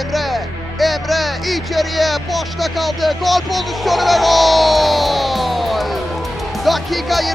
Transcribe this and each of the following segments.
Emre, Emre içeriye boşta kaldı. Gol pozisyonu ve gol. Dakika 25.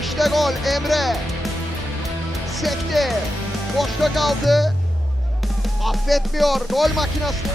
İşte gol Emre. Sekti. Boşta kaldı. Affetmiyor gol makinası.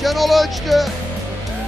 Şenol ölçtü.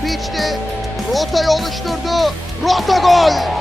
Biçti. Rotayı oluşturdu. Rota gol.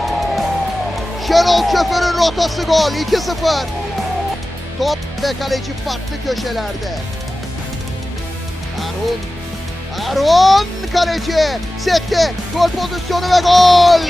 Şenol Şoför'ün rotası gol. 2-0. Top ve kaleci farklı köşelerde. Erhun. Erhun kaleci. Sekti. Gol pozisyonu ve gol.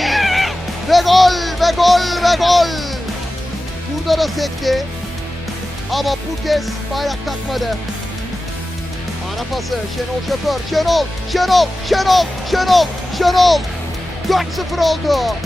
Ve gol ve gol ve gol. Burada da sekti. Ama bu kez bayrak takmadı. Ara pası Şenol Şoför. Şenol, Şenol, Şenol, Şenol, Şenol. 4-0 oldu.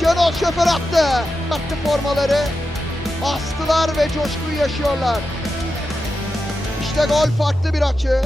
Şenol Şoför attı. Attı formaları. Astılar ve coşkuyu yaşıyorlar. İşte gol farklı bir açı.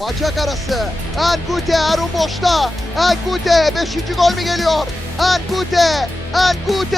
Bacak arası. Enkute Erun boşta. Enkute 5. gol mü geliyor? Enkute. Enkute.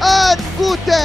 Enkute.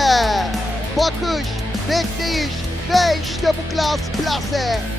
Bakış, bekleyiş ve işte bu klas plase.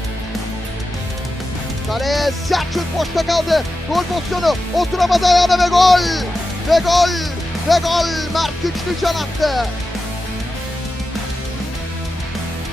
Kaleye sert şut boşta kaldı. Gol pozisyonu oturamadı ayağına ve gol. Ve gol. Ve gol. Mert Güçlü can attı.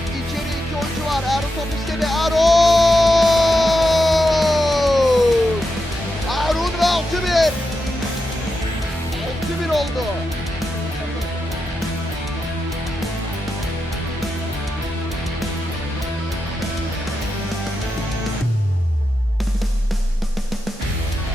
İçeri iki oyuncu var. Erun top istedi. Erun!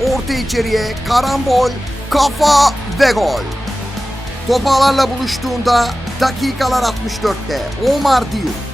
Orta içeriye karambol, kafa ve gol. Top ağlarla buluştuğunda dakikalar 64'te Omar Diouf.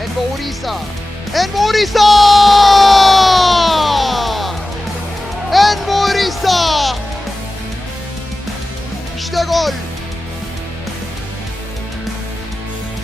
Envo Urisa. Envo Urisa!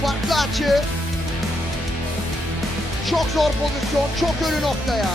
Farklı açı. Çok zor pozisyon, çok ölü noktaya.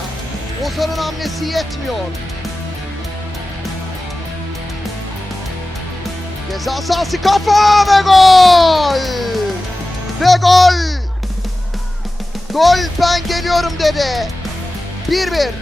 Ozan'ın hamlesi yetmiyor. Ceza sahası kafa ve gol! Ve gol! Gol ben geliyorum dedi. 1-1.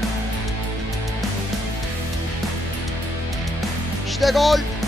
İşte gol.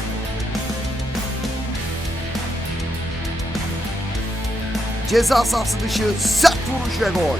Ceza sahası dışı sert vuruş ve gol.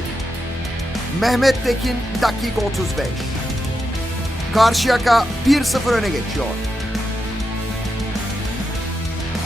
Mehmet Tekin dakika 35. Karşıyaka 1-0 öne geçiyor.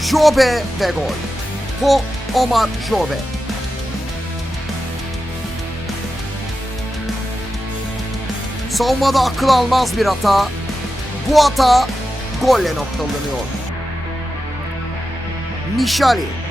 Jobe ve gol. Po Omar Jobe. Savunmada akıl almaz bir hata. Bu hata golle noktalanıyor. Mishali.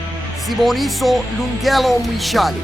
Siboniso Lungelo Mishali.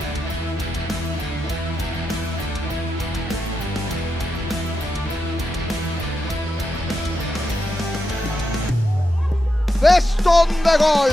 Weston ve gol.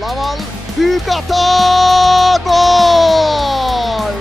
Laval büyük hata gol.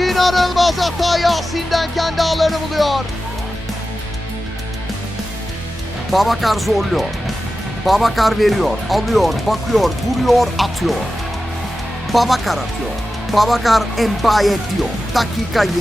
İnanılmaz hata Yasin'den kendi ağlarını buluyor. Babakar zorluyor. Babakar veriyor, alıyor, bakıyor, vuruyor, atıyor. Babakar atıyor. Babakar Embaye diyor. Dakika 7.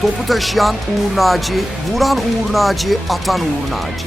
Topu taşıyan Uğur Naci, vuran Uğur Naci, atan Uğur Naci.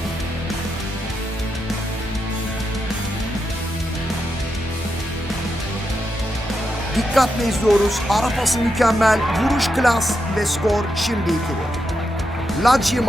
Dikkatle izliyoruz. Ara pası mükemmel. Vuruş klas ve skor şimdi 2-1. Laci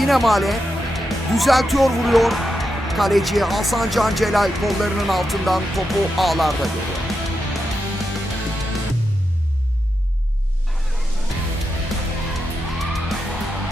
Yine Male düzeltiyor vuruyor. Kaleci Hasan Can Celal kollarının altından topu ağlarda görüyor.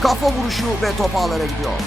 Kafa vuruşu ve top ağlara gidiyor.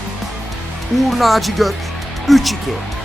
Uğur Naci Gök 3-2.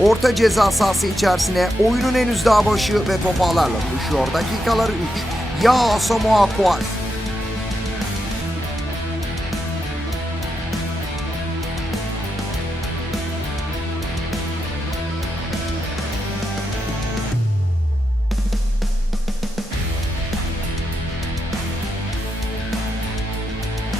Orta ceza sahası içerisine oyunun henüz daha başı ve top ağlarla buluşuyor. Dakikaları 3. Ya Asamoah Gyan.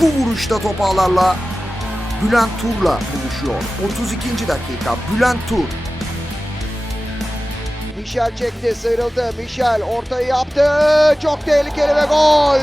Bu vuruşta top ağlarla Bülent Tur'la buluşuyor. 32. dakika Bülent Tur. Michel çekti, sıyrıldı. Michel ortayı yaptı. Çok tehlikeli ve gol.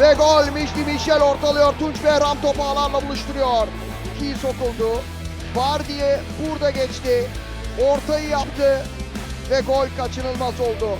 Ve gol. Mişli Michel ortalıyor. Tunç Behram topu ağlarla buluşturuyor. İkiyi sokuldu. Vardiye burada geçti. Ortayı yaptı. Ve gol kaçınılmaz oldu.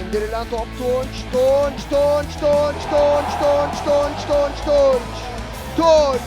İndirilen top Tunç. Tunç, Tunç, Tunç, Tunç, Tunç, Tunç, Tunç, Tunç. Tunç.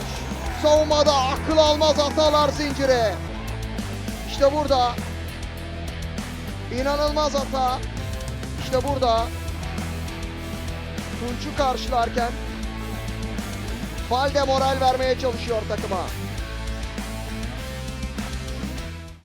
Savunmada akıl almaz hatalar zinciri. İşte burada İnanılmaz hata. İşte burada Tunç'u karşılarken Valde moral vermeye çalışıyor takıma.